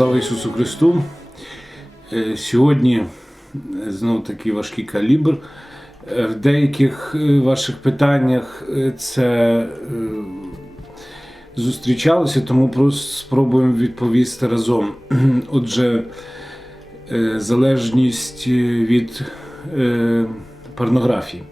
Слава Ісусу Христу! Е, Сьогодні знов такий важкий калібр. Е, В деяких е, ваших питаннях це зустрічалося, тому просто спробуємо відповісти разом. Отже, залежність від порнографії.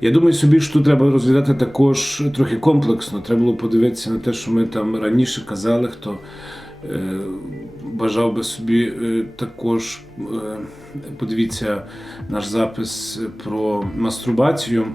Я думаю собі, що тут треба розглядати також трохи комплексно. Треба було подивитися на те, що ми там раніше казали, хто бажав би собі е, також е, подивіться наш запис про мастурбацію.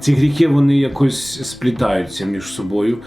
Ці гріхи вони якось сплітаються між собою.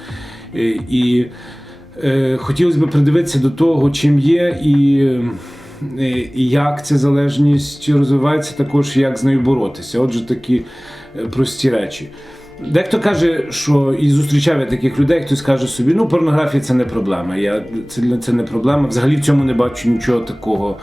Е, І е, хотілося б придивитися до того, чим є, і, е, і як ця залежність розвивається, також як з нею боротися. Отже, такі е, прості речі. Дехто каже, що і зустрічав я таких людей, хтось каже собі, ну порнографія це не проблема. Я, це, це не проблема. Взагалі в цьому не бачу нічого такого,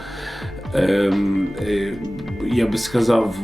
ем, е, я би сказав,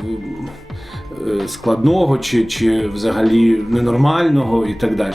е, складного чи, чи взагалі ненормального і так далі.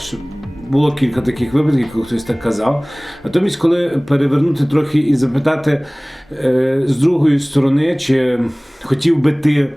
Було кілька таких випадків, коли хтось так казав. Натомість, коли перевернути трохи і запитати е, з другої сторони, чи хотів би ти, е,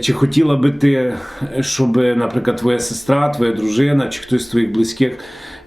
чи хотіла би ти, щоб, наприклад, твоя сестра, твоя дружина, чи хтось з твоїх близьких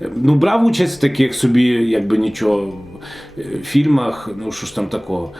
е, ну, брав участь в таких собі, якби нічого, е, фільмах, ну що ж там такого.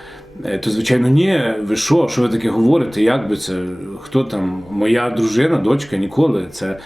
Е, То, звичайно, ні, ви що, що ви таке говорите? Як би це? Хто там? Моя дружина, дочка, ніколи. Це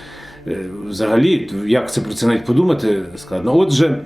е, взагалі, як це про це навіть подумати складно. Отже,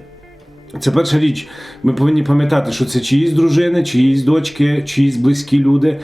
це перша річ. Ми повинні пам'ятати, що це чиїсь дружини, чиїсь дочки, чиїсь близькі люди,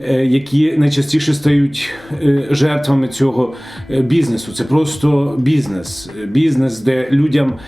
е, які найчастіше стають е, жертвами цього е, бізнесу. Це просто бізнес. Бізнес, де людям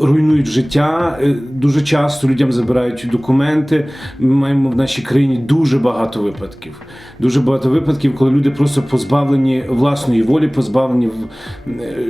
руйнують життя. Дуже часто людям забирають документи. Ми маємо в нашій країні дуже багато випадків. Дуже багато випадків, коли люди просто позбавлені власної волі, позбавлені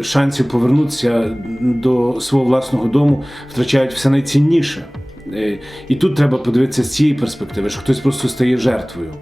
шансів повернутися до свого власного дому, втрачають все найцінніше. Е, І тут треба подивитися з цієї перспективи, що хтось просто стає жертвою.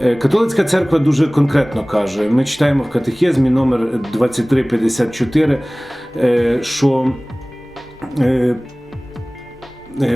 Е, Католицька церква дуже конкретно каже: ми читаємо в катехізмі номер 2354, е, що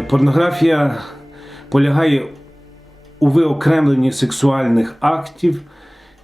порнографія полягає у виокремленні сексуальних актів,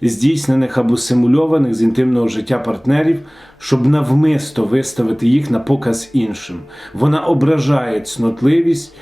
здійснених або симульованих з інтимного життя партнерів, щоб навмисто виставити їх на показ іншим. Вона ображає цнотливість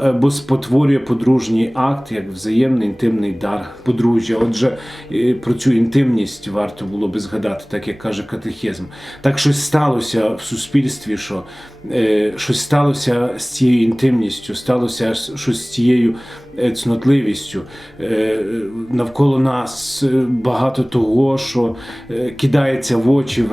або спотворює подружній акт як взаємний інтимний дар подружжя. Отже, е, про цю інтимність варто було би згадати, так як каже катехизм. Так щось сталося в суспільстві, що е, щось сталося з цією інтимністю, сталося щось з цією е, цнотливістю. Е, Навколо нас е, багато того, що е, кидається в очі в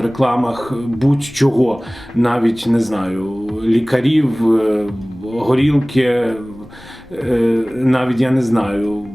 рекламах будь-чого, навіть не знаю, лікарів, е, горілки, е, навіть я не знаю.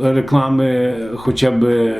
Реклами хоча б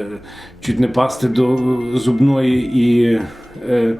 чуть не пасти до зубної і, е,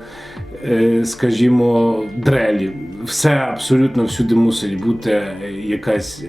е, скажімо, дрелі. Все абсолютно всюди мусить бути якась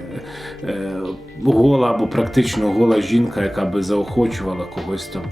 гола або практично гола жінка, яка би заохочувала когось там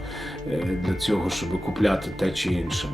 для цього, щоб купляти те чи інше.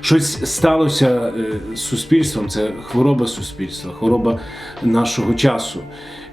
Щось сталося е, з суспільством, це хвороба суспільства, хвороба нашого часу.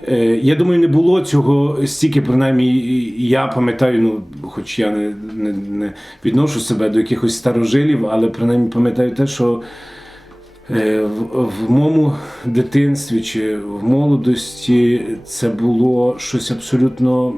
Е, Я думаю, не було цього стільки, принаймні, я пам'ятаю, ну, хоч я не, не, не відношу себе до якихось старожилів, але принаймні пам'ятаю те, що е, в, в моєму дитинстві чи в молодості це було щось абсолютно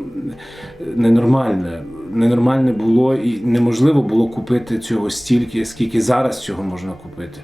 ненормальне. Ненормальне було і неможливо було купити цього стільки, скільки зараз цього можна купити.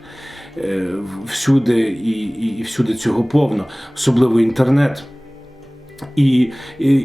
Е, Всюди і, і, і всюди цього повно, особливо інтернет. І,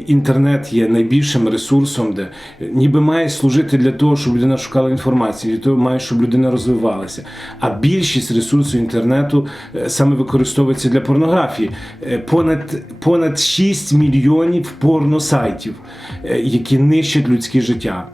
інтернет є найбільшим ресурсом, де ніби має служити для того, щоб людина шукала інформацію, для того має, щоб людина розвивалася. А більшість ресурсів інтернету е, саме використовується для порнографії. Е, Понад, понад 6 мільйонів порносайтів, е, які нищать людське життя.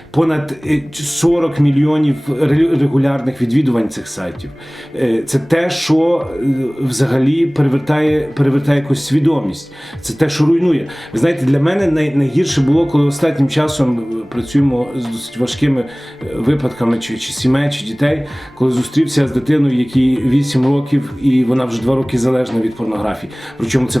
Понад е, 40 мільйонів ре- регулярних відвідувань цих сайтів. Е, Це те, що е, взагалі перевертає, перевертає якусь свідомість. Це те, що руйнує. Ви знаєте, для мене найгірше було, коли останнім часом е, працюємо з досить важкими е, випадками чи, чи сімей, чи дітей, коли зустрівся з дитиною, якій 8 років, і вона вже 2 роки залежна від порнографії. Причому це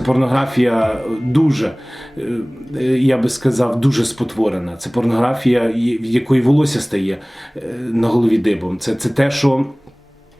порнографія дуже, е, е, я би сказав, дуже спотворена. Це порнографія, якої волосся стає е, на голові дибом. Це, це те, що.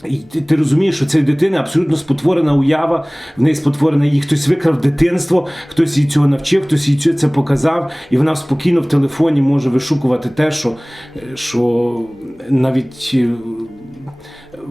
І ти, розумієш, що цієї дитини абсолютно спотворена уява, в неї спотворена її хтось викрав дитинство, хтось їй цього навчив, хтось їй це показав, і вона спокійно в телефоні може вишукувати те, що, е, що навіть е,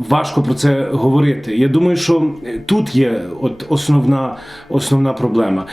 важко про це говорити. Я думаю, що тут є от основна, основна проблема.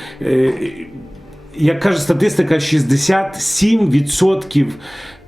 Як каже статистика, 67%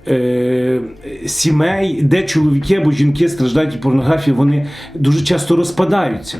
е, сімей, де чоловіки або жінки страждають від порнографії, вони дуже часто розпадаються.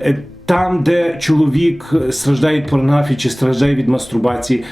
Е, Там, де чоловік е, страждає від порнографії чи страждає від мастурбації,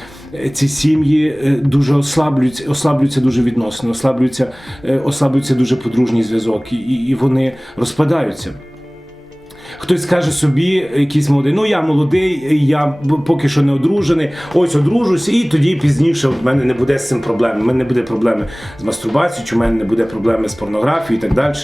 ці сім'ї дуже ослаблюються, ослаблюються дуже відносно, ослаблюються, ослаблюється дуже подружній зв'язок, і, і вони розпадаються. Хтось скаже собі, якийсь молодий, ну я молодий, я поки що не одружений, ось одружусь, і тоді пізніше в мене не буде з цим проблем. У мене не буде проблеми з мастурбацією, чи в мене не буде проблеми з порнографією і так далі.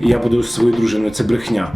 І я буду зі своєю дружиною. Це брехня.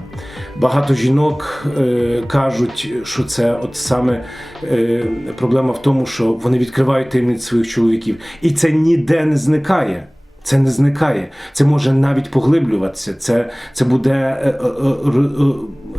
Багато жінок е, кажуть, що це от саме е, проблема в тому, що вони відкривають таємниць своїх чоловіків, і це ніде не зникає. Це не зникає, це може навіть поглиблюватися. Це, це буде е, е, е, е,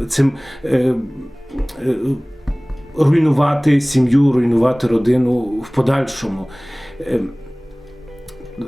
цим е, е, руйнувати сім'ю, руйнувати родину в подальшому. Е,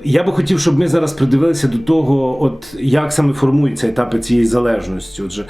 я би хотів, щоб ми зараз придивилися до того, от як саме формуються етапи цієї залежності. Отже,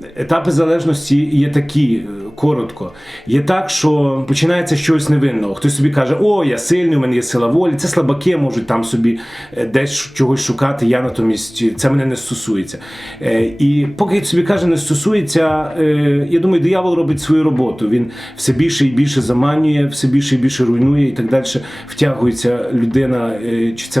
етапи залежності є такі, коротко. Є так, що починається чогось невинного. Хтось собі каже, о, я сильний, у мене є сила волі. Це слабаки можуть там собі е, десь чогось шукати. Я натомість це мене не стосується. Е, І поки собі каже, не стосується, е, я думаю, диявол робить свою роботу. Він все більше і більше заманює, все більше і більше руйнує і так далі. Втягується людина, чи це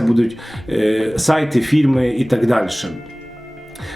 будуть сайти, фільми і так далі.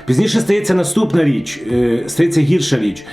Пізніше стається наступна річ, е, стається гірша річ.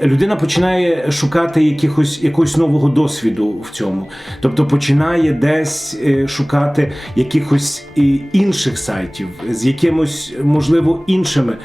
Е, е, Людина починає шукати якихось, якогось нового досвіду в цьому. Тобто починає десь е, шукати якихось і інших сайтів, з якимось, можливо, іншими,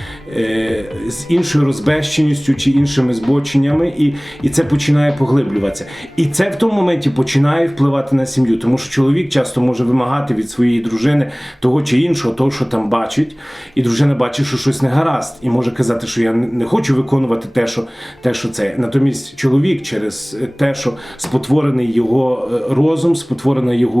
е, з іншою розбещеністю чи іншими збоченнями, і, і це починає поглиблюватися. І це в тому моменті починає впливати на сім'ю, тому що чоловік часто може вимагати від своєї дружини того чи іншого, того, що там бачить, і дружина бачить, що щось не гаразд, і може казати, що я не хочу виконувати те, що те, що це. Натомість чоловік через те, що спотворений його е, розум, спотворена його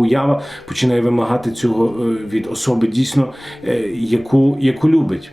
уява, починає вимагати цього е, від особи дійсно, е, яку, яку любить.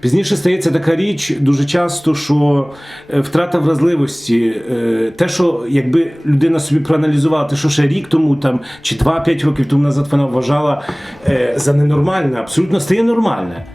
Пізніше стається така річ дуже часто, що е, втрата вразливості, е, те, що якби людина собі проаналізувала, те, що ще рік тому там чи 2-5 років тому назад вона вважала е, за ненормальне, абсолютно стає нормальне.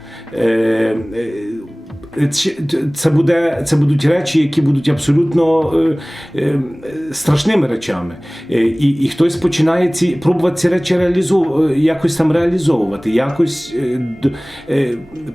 Е, Це, буде, це будуть речі, які будуть абсолютно е, е, страшними речами. І, і хтось починає ці, пробувати ці речі реалізовувати, якось там реалізовувати, якось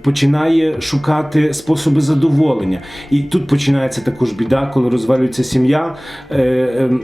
починає шукати способи задоволення. І тут починається також біда, коли розвалюється сім'я,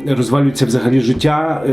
розвалюється взагалі життя,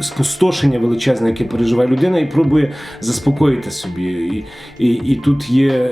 спустошення величезне, яке переживає людина, і пробує заспокоїти собі. І, і, і тут є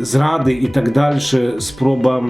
зради і так далі, спроба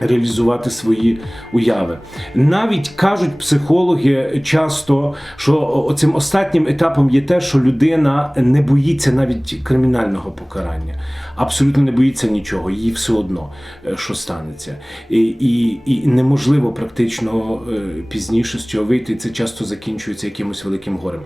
реалізувати свої уяви. Навіть кажуть психологи часто, що оцим останнім етапом є те, що людина не боїться навіть кримінального покарання, абсолютно не боїться нічого, їй все одно, е, що станеться. І, і, і неможливо практично е, пізніше з цього вийти. і Це часто закінчується якимось великим горем.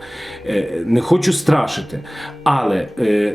Е, Не хочу страшити, але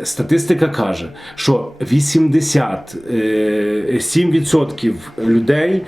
статистика каже, що 87% людей,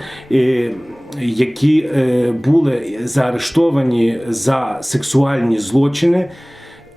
які е, були заарештовані за сексуальні злочини,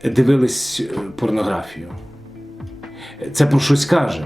дивились е, порнографію. Це про щось каже.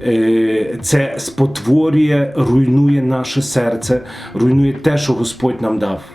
Е, Це спотворює, руйнує наше серце, руйнує те, що Господь нам дав.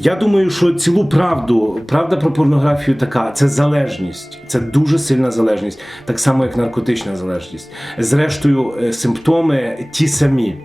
Я думаю, що цілу правду, правда про порнографію така, це залежність, це дуже сильна залежність, так само як наркотична залежність. Зрештою, е, симптоми ті самі.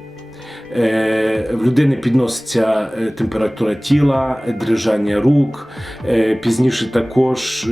Е, В людини підноситься е, температура тіла, дрижання рук, е, пізніше також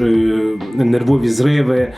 нервові зриви,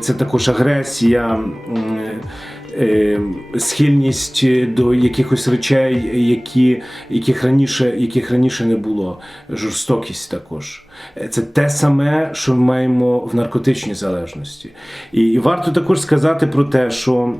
це також агресія. Схильність до якихось речей, які, яких, раніше, яких раніше не було, жорстокість також. Це те саме, що ми маємо в наркотичній залежності. І, і варто також сказати про те, що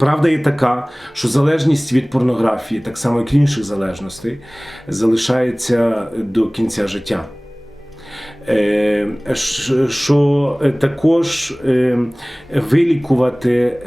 Правда є така, що залежність від порнографії, так само як і інших залежностей, залишається до кінця життя. Е, Що е, також е, вилікувати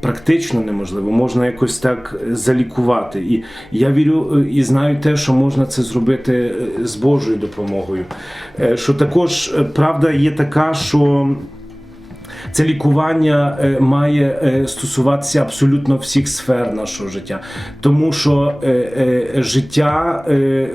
практично неможливо, можна якось так залікувати. І я вірю і знаю те, що можна це зробити з Божою допомогою. Що також правда є така, що. Це лікування е, має е, стосуватися абсолютно всіх сфер нашого життя, тому що е, життя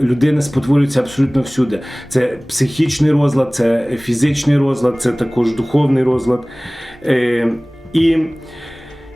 людини спотворюється абсолютно всюди. Це психічний розлад, це фізичний розлад, це також духовний розлад. І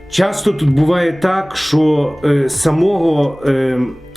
Часто тут буває так, що самого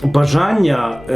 бажання е,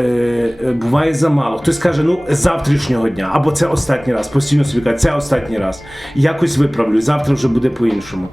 е, буває замало. Хтось каже, ну завтрашнього дня, або це останній раз, постійно собі каже, це останній раз. Якось виправлю, завтра вже буде по-іншому.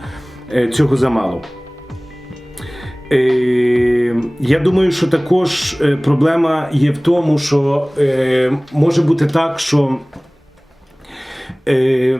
Е, цього замало. Е, я думаю, що також е, проблема є в тому, що е, може бути так, що е,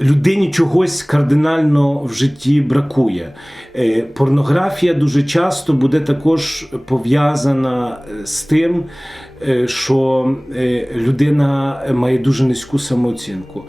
людині чогось кардинально в житті бракує. Е, Порнографія дуже часто буде також пов'язана е, з тим, е, що людина має дуже низьку самооцінку.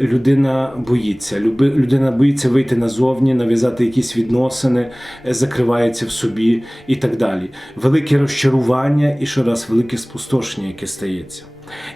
Людина боїться. Людина боїться вийти назовні, нав'язати якісь відносини, закривається в собі і так далі. Велике розчарування і ще раз велике спустошення, яке стається.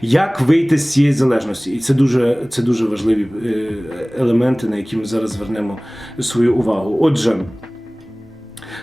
Як вийти з цієї залежності? І це дуже, це дуже важливі е, елементи, на які ми зараз звернемо свою увагу. Отже,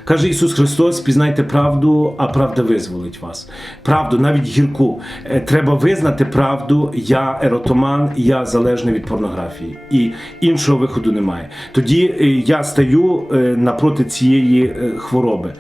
Каже Ісус Христос: пізнайте правду, а правда визволить вас. Правду, навіть гірку. Е, Треба визнати правду. Я еротоман, я залежний від порнографії, і іншого виходу немає. Тоді е, я стаю е, напроти цієї хвороби.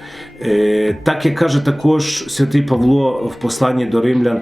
Так як каже також святий Павло в посланні до Римлян,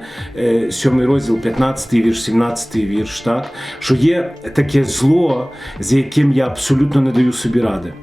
7 розділ, 15 вірш, 17 вірш, так що є таке зло, з яким я абсолютно не даю собі ради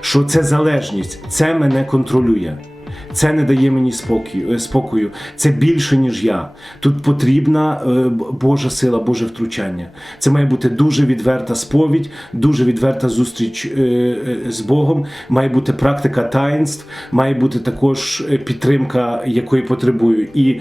що це залежність, це мене контролює. Це не дає мені спокою, е, спокою. Це більше, ніж я. Тут потрібна е, Божа сила, Боже втручання. Це має бути дуже відверта сповідь, дуже відверта зустріч е, з Богом, має бути практика таїнств, має бути також підтримка, якої потребую. І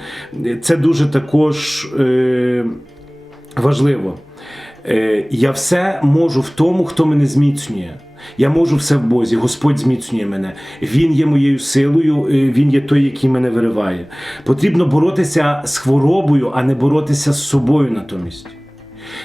це дуже також важливо. Я все можу в тому, хто мене зміцнює. Я можу все в Бозі, Господь зміцнює мене. Він є моєю силою, е, Він є той, який мене вириває. Потрібно боротися з хворобою, а не боротися з собою натомість.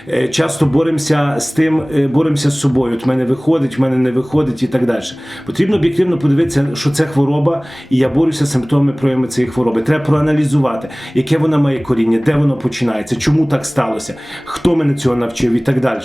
Е, Часто боремося з тим, е, боремося з собою. От в мене виходить, в мене не виходить і так далі. Потрібно об'єктивно подивитися, що це хвороба, і я борюся з симптомами прояви цієї хвороби. Треба проаналізувати, яке вона має коріння, де воно починається, чому так сталося, хто мене цього навчив і так далі.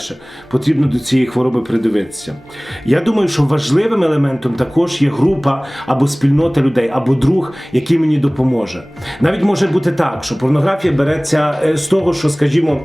Потрібно до цієї хвороби придивитися. Я думаю, що важливим елементом також є група або спільнота людей, або друг, який мені допоможе. Навіть може бути так, що порнографія береться е, з того, що, скажімо,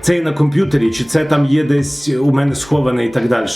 це є на комп'ютері, чи це там є десь у мене сховане і так далі.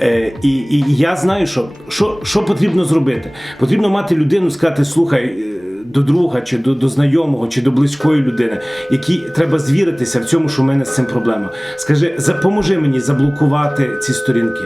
Е, і, і я знаю, що, що, що потрібно зробити. Потрібно мати людину, сказати, слухай. е, До друга, чи до, до знайомого, чи до близької людини, якій треба звіритися в цьому, що в мене з цим проблема. Скажи, запоможи мені заблокувати ці сторінки.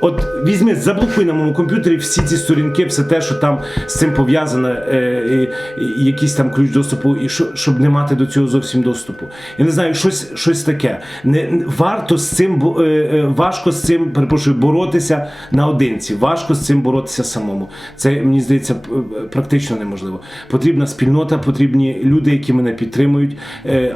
От візьми, заблокуй на моєму комп'ютері всі ці сторінки, все те, що там з цим пов'язане, е, і якийсь там ключ доступу, і що, щоб не мати до цього зовсім доступу. Я не знаю, щось, щось таке. Не, варто з цим е, е, важко з цим, перепрошую, боротися наодинці. Важко з цим боротися самому. Це мені здається е, практично неможливо. Потрібна спільнота, потрібні люди, які мене підтримують, е,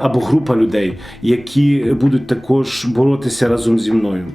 або група людей, які будуть також боротися разом зі мною.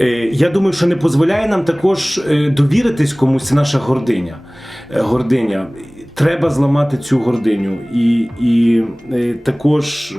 Е, Я думаю, що не дозволяє нам також е, довіритись комусь це наша гординя. Е, гординя. Треба зламати цю гординю. І, і також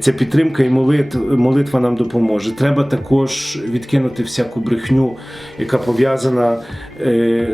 ця підтримка і молитва, молитва нам допоможе. Треба також відкинути всяку брехню, яка пов'язана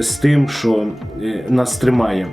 з тим, що нас тримає.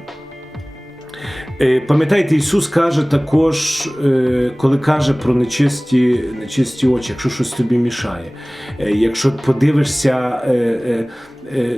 Е, Пам'ятаєте, Ісус каже також, е, коли каже про нечисті, нечисті очі, якщо щось тобі мішає. Е, Якщо подивишся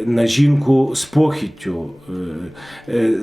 на жінку з похіттю,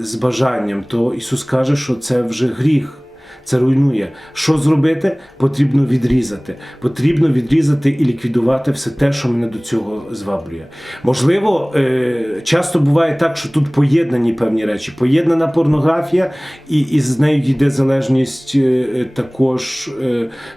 з бажанням, то Ісус каже, що це вже гріх. Це руйнує. Що зробити? Потрібно відрізати. Потрібно відрізати і ліквідувати все те, що мене до цього зваблює. Можливо, е, часто буває так, що тут поєднані певні речі. Поєднана порнографія, і, і з нею йде залежність е, е, також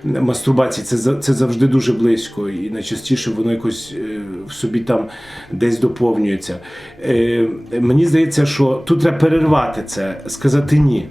мастурбації. Це, це завжди дуже близько, і найчастіше воно якось в собі там десь доповнюється. Мені здається, що тут треба перервати це, сказати ні.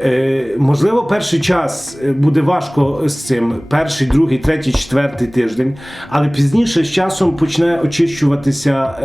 Е, можливо, перший час е, буде важко з цим, перший, другий, третій, четвертий тиждень, але пізніше з часом почне очищуватися,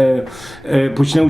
е, почне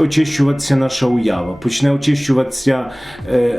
очищуватися наша уява, почне очищуватися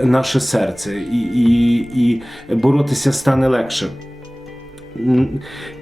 наше серце, і, і, і боротися стане легше.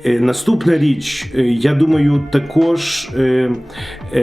Наступна річ, я думаю, також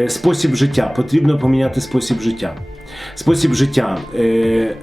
спосіб життя. Потрібно поміняти спосіб життя. Спосіб життя. Е,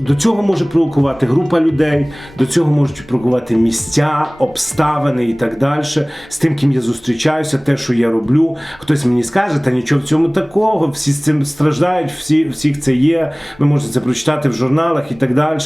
До цього може провокувати група людей, до цього можуть провокувати місця, обставини і так далі. З тим, ким я зустрічаюся, те, що я роблю. Хтось мені скаже, та нічого в цьому такого, всі з цим страждають, всі, всіх це є. Ви можете це прочитати в журналах і так далі.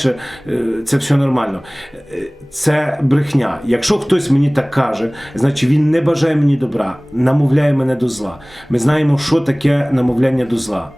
Е, Це все нормально. Е, Це брехня. Якщо хтось мені так каже, значить він не бажає мені добра, намовляє мене до зла. Ми знаємо, що таке намовляння до зла.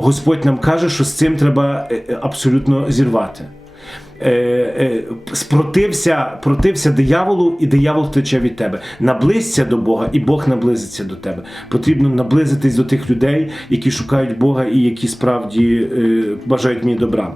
Господь нам каже, що з цим треба е, е, абсолютно зірвати. Е, Спротився, протився дияволу, і диявол втече від тебе. Наблизься до Бога, і Бог наблизиться до тебе. Потрібно наблизитись до тих людей, які шукають Бога і які справді бажають мені добра.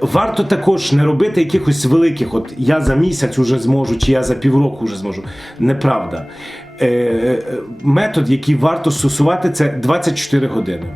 Варто також не робити якихось великих, от я за місяць уже зможу, чи я за півроку вже зможу. Неправда. Е, е, Метод, який варто стосувати, це 24 години.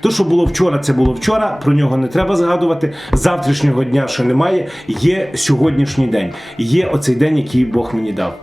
То, що було вчора, це було вчора, про нього не треба згадувати. Завтрашнього дня ще немає. Є сьогоднішній день. Є оцей день, який Бог мені дав.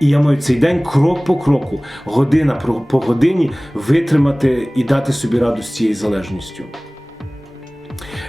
І я маю цей день крок по кроку, година по годині витримати і дати собі раду з цією залежністю.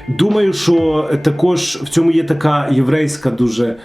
Думаю, що також в цьому є така єврейська дуже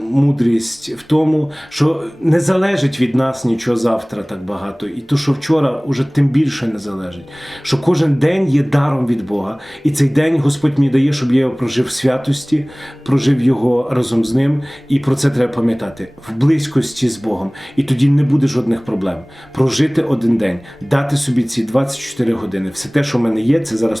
мудрість в тому, що не залежить від нас нічого завтра так багато, і то, що вчора уже тим більше не залежить. Що кожен день є даром від Бога, і цей день Господь мені дає, щоб я його прожив в святості, прожив його разом з ним. І про це треба пам'ятати в близькості з Богом. І тоді не буде жодних проблем. Прожити один день, дати собі ці 24 години. Все те, що в мене є, це зараз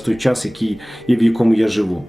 той час, який в якому я живу.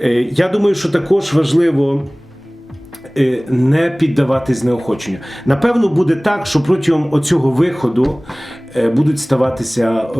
Е, Я думаю, що також важливо е, не піддаватись неохоченню. Напевно, буде так, що протягом оцього виходу е, будуть ставатися е,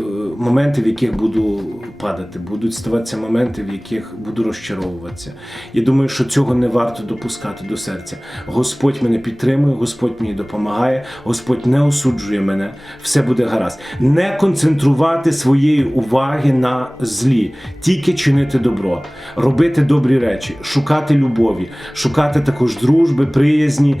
моменти, в яких буду падати, будуть ставатися моменти, в яких буду розчаровуватися. Я думаю, що цього не варто допускати до серця. Господь мене підтримує, Господь мені допомагає, Господь не осуджує мене, все буде гаразд. Не концентрувати своєї уваги на злі, тільки чинити добро, робити добрі речі, шукати любові, шукати також дружби, приязні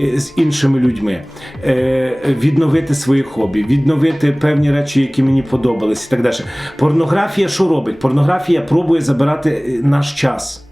е, з іншими людьми, е, відновити свої хобі, відновити певні речі, які мені подобались, і так далі. Порнографія що робить? Порнографія пробує забирати е, наш час.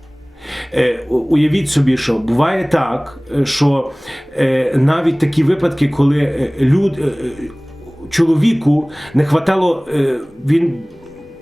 Е, Уявіть собі, що буває так, е, що навіть такі випадки, коли люд, чоловіку не хватало, він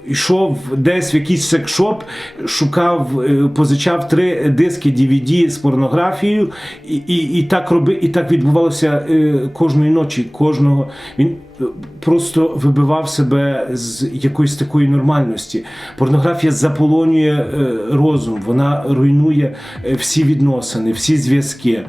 йшов десь в якийсь секшоп, шукав, е, позичав три диски DVD з порнографією, і, і, і так роби, і так відбувалося е, кожної ночі, кожного. Він е, просто вибивав себе з якоїсь такої нормальності. Порнографія заполонює розум, вона руйнує всі відносини, всі зв'язки,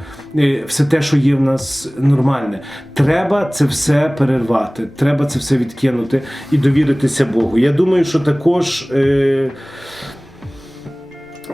все те, що є в нас нормальне. Треба це все перервати, треба це все відкинути і довіритися Богу. Я думаю, що також. Е,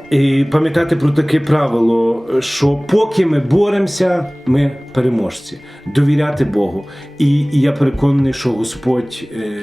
і пам'ятати про таке правило, що поки ми боремося, ми переможці. Довіряти Богу. І, і я переконаний, що Господь е,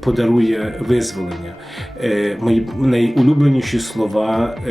подарує визволення. Е, мої найулюбленіші слова е,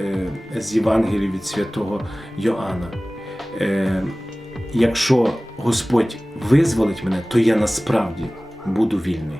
е, з Євангелії від святого Йоанна. Е, якщо Господь визволить мене, то я насправді буду вільний.